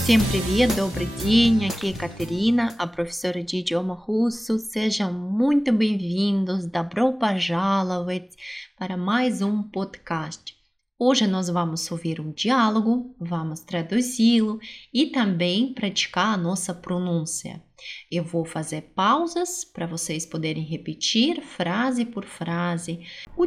Всем привет, добрый день, aqui é Caterina, a professora de idioma russo. Sejam muito bem-vindos, добро пожаловать para mais um podcast. Hoje nós vamos ouvir um diálogo, vamos traduzi-lo e também praticar a nossa pronúncia. Eu vou fazer pausas para vocês poderem repetir frase por frase. O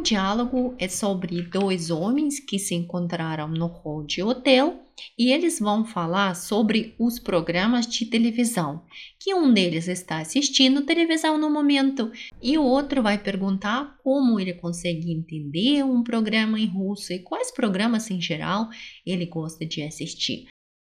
diálogo é sobre dois homens que se encontraram no hall de hotel e eles vão falar sobre os programas de televisão, que um deles está assistindo televisão no momento e o outro vai perguntar como ele consegue entender um programa em russo e quais programas em geral ele gosta de assistir.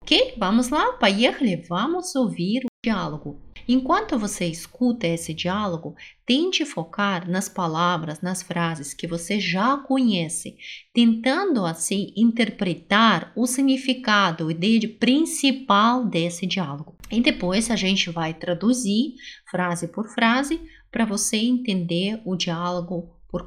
Ok? Vamos lá, поехали, vamos ouvir diálogo. Enquanto você escuta esse diálogo, tente focar nas palavras, nas frases que você já conhece, tentando assim interpretar o significado, a ideia principal desse diálogo. E depois a gente vai traduzir frase por frase para você entender o diálogo por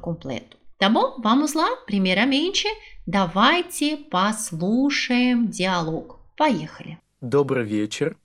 completo. Tá bom? Vamos lá. Primeiramente, давайте послушаем диалог. Поехали. Добрый вечер.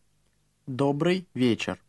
Добрый вечер.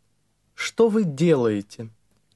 Что вы делаете?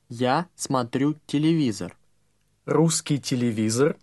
Я смотрю телевизор. Русский телевизор?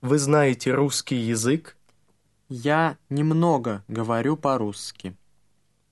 Вы знаете русский язык? Я немного говорю по-русски.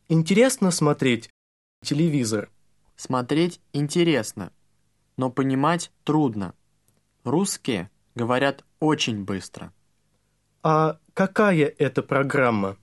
Интересно смотреть телевизор? Смотреть интересно, но понимать трудно. Русские говорят очень быстро. А какая это программа?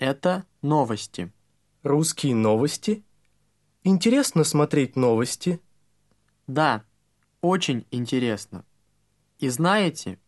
Это новости. Русские новости? Интересно смотреть новости? Да, очень интересно. И знаете,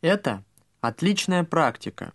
это отличная практика.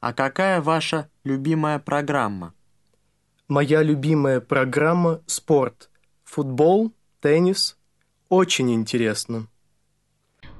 А какая ваша любимая программа? Моя любимая программа – спорт. Футбол, теннис. Очень интересно.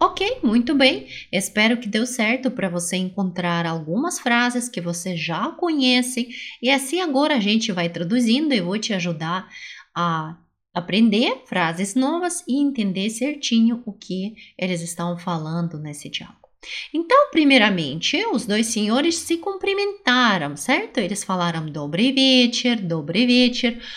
Ok, muito bem. Espero que deu certo para você encontrar algumas frases que você já conhece e assim agora a gente vai traduzindo e vou te ajudar a aprender frases novas e entender certinho o que eles estão falando nesse diálogo. Então, primeiramente, os dois senhores se cumprimentaram, certo? Eles falaram добрый вечер, добрый вечер.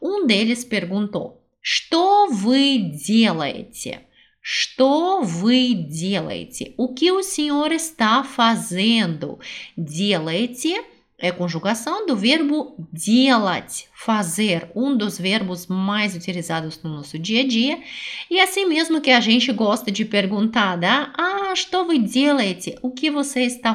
Um deles perguntou: "Что вы делаете?" Что вы делаете? O que o senhor está fazendo? Делаете é conjugação do verbo делать, fazer, um dos verbos mais utilizados no nosso dia a dia. E é assim mesmo que a gente gosta de perguntar, né? Ah, что вы делаете? O que você está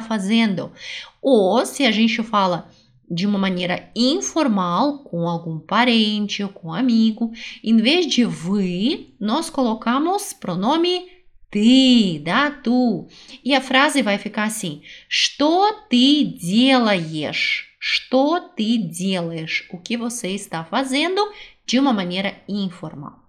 fazendo? Ou se a gente fala de uma maneira informal com algum parente ou com um amigo. Em vez de вы, nós colocamos pronome ты, да, tu. E a frase vai ficar assim: Что ты делаешь? Что ты делаешь? O que você está fazendo de uma maneira informal.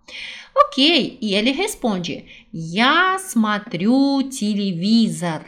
Ok, e ele responde: Я смотрю телевизор.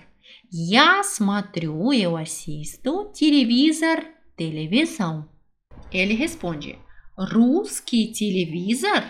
Я смотрю, eu assisto телевизор televisão. Ele responde: Русский телевизор?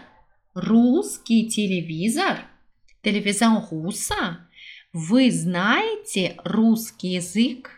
Русский телевизор? Televisão russa? Вы знаете русский язык?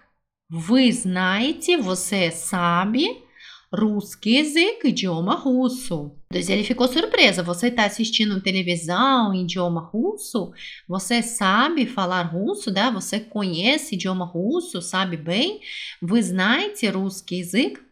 Вы знаете, você sabe русский язык, idioma russo. Então ele ficou surpreso. Você está assistindo televisão em idioma russo? Você sabe falar russo, да? Você conhece idioma russo, sabe bem? Вы знаете русский язык?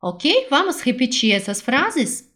Ok? Vamos repetir essas frases?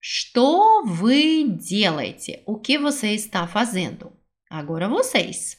Что вы делаете? O que você está fazendo? Agora vocês.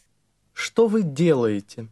Что вы делаете?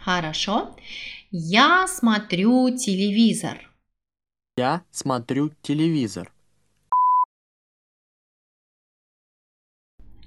Хорошо. Я смотрю телевизор. Я смотрю телевизор.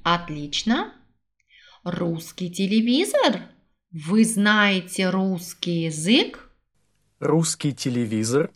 Отлично. Русский телевизор? Вы знаете русский язык? Русский телевизор?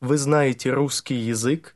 Вы знаете русский язык?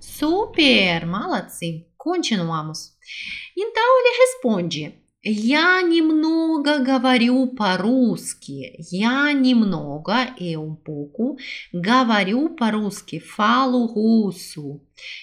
Super, молодцы. Continuamos. Então ele responde: Я немного говорю по-русски. Я немного, eu um pouco, говорю по-русски, falo russo.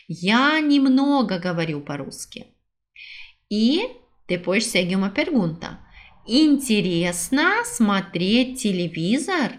Я немного говорю по-русски. E depois segue uma pergunta. Интересно смотреть телевизор?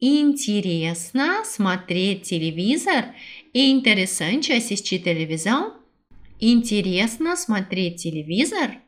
Интересно смотреть телевизор? É interessante assistir televisão? Интересно смотреть телевизор?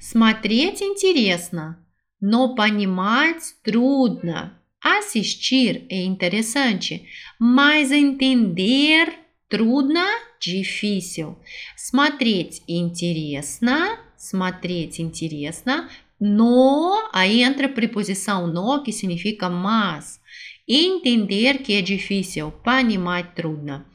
Смотреть интересно, но понимать трудно. Assistir é interessante, mas entender трудно, difícil. Смотреть интересно, смотреть интересно, но aí entra a preposição но, que significa mas. Entender que é difícil, понимать трудно.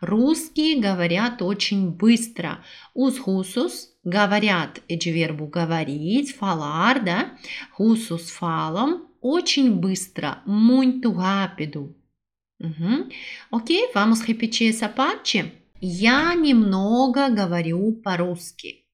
Русские говорят очень быстро. Russos говорят verbo говорить, falar, да? Russos falam очень быстро, muito rápido. Uhum. Ok, vamos repetir essa parte? Я немного говорю по-русски.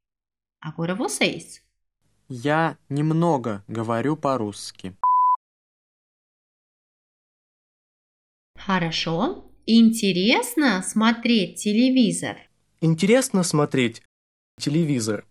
Agora vocês. Я немного говорю по-русски. Хорошо. Интересно смотреть телевизор. Интересно смотреть телевизор.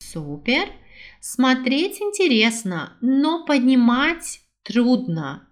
Супер. Смотреть интересно, но поднимать трудно.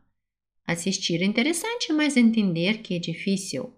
Assistir interessante, mas entender que é difícil.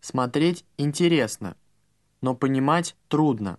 Смотреть интересно, но понимать трудно.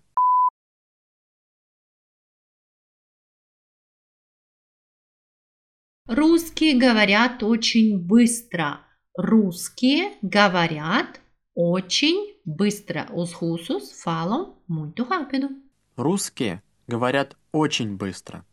Русские говорят очень быстро. Rусские говорят очень быстро. Os russos falam muito rápido. Русские говорят очень быстро.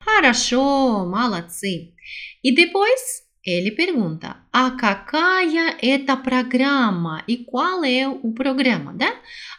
Хорошо, молодцы. И depois ele pergunta: "А какая это программа?" E qual é o programa, да?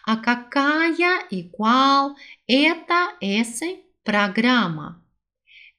А какая и qual это essa программа?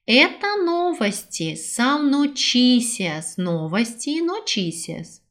Это новости, são notícias, новости и notícias.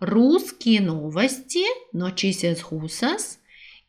Русские новости, notícias russas.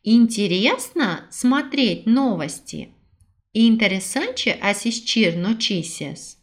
Интересно смотреть новости. Interessante assistir notícias.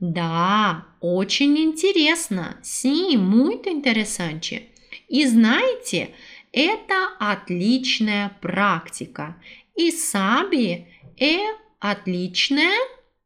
Да, очень интересно. Sim, muito interessante. И знаете, это отличная практика. И sabe, é отличная,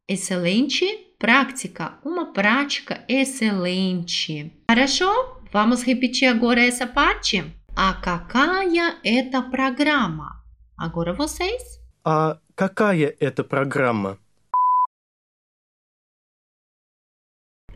excelente prática. Uma prática excelente. Хорошо? Vamos repetir agora essa parte? А какая это программа? Agora vocês. А какая это программа?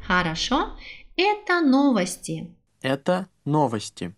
Хорошо. Это новости. Это новости.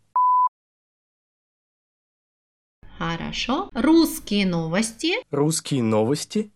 Хорошо. Русские новости. Русские новости?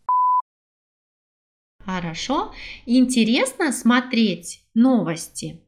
Хорошо. Интересно смотреть новости.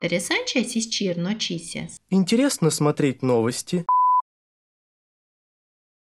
Assistir notícias. Интересно смотреть новости?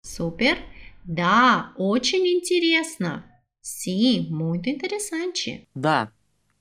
Супер. Да, очень интересно. Sim, muito interessante. Да,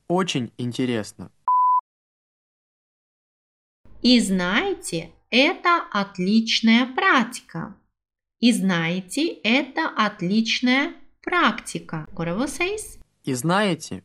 очень интересно. И знаете, это отличная практика. И знаете, это отличная практика. Vocês. И знаете,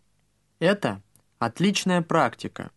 это отличная практика.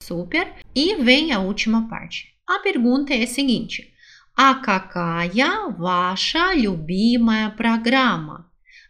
Super. E vem a última parte. A pergunta é a seguinte: А какая ваша любимая программа?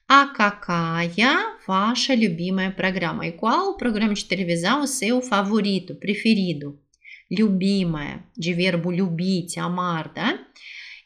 А какая ваша любимая программа? E qual programa de televisão é o seu favorito, preferido? Любимая, de verbo любить, amar, да?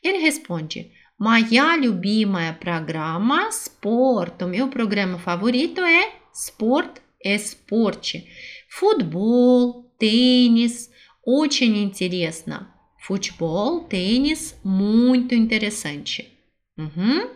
Ele responde: Моя любимая программа спорт. O meu programa favorito é sport, esporte. Futebol, tênis, очень интересно. Futebol, tênis, muito interessante. Uhum.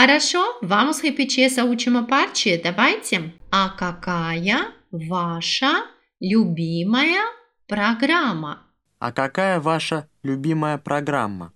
Хорошо, vamos repetir essa última parte, давайте. А какая ваша любимая программа? А какая ваша любимая программа?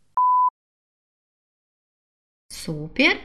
Супер.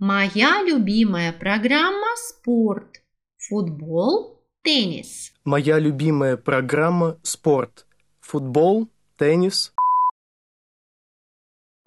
Моя любимая программа – спорт, футбол, теннис. Моя любимая программа – спорт. Футбол, теннис.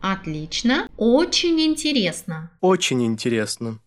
Отлично. Очень интересно. Очень интересно.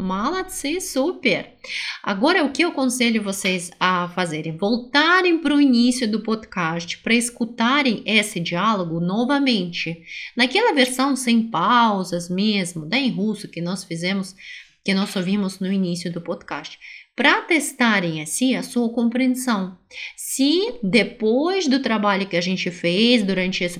Молодцы, super! Agora, o que eu aconselho vocês a fazerem? Voltarem para o início do podcast para escutarem esse diálogo novamente. Naquela versão sem pausas mesmo, da em russo que nós fizemos, que nós ouvimos no início do podcast para testarem assim a sua compreensão. Se depois do trabalho que a gente fez durante esse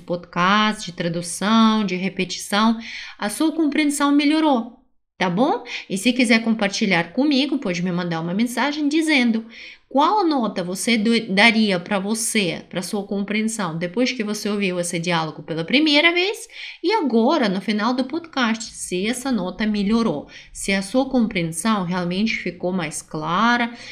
podcast de tradução, de repetição, a sua compreensão melhorou, tá bom? E se quiser compartilhar comigo, pode me mandar uma mensagem dizendo qual nota você daria para você, para sua compreensão, depois que você ouviu esse diálogo pela primeira vez e agora no final do podcast, se essa nota melhorou, se a sua compreensão realmente ficou mais clara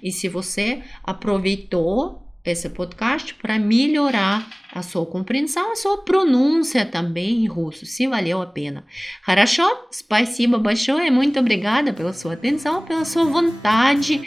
e se você aproveitou esse podcast para melhorar a sua compreensão, a sua pronúncia também em russo, se valeu a pena. Хорошо? Спасибо большое, muito obrigada pela sua atenção, pela sua vontade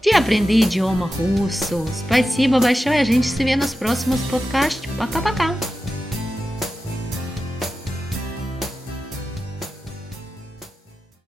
de aprender idioma russo. Спасибо большое, a gente se vê nos próximos podcasts. Пока-пока!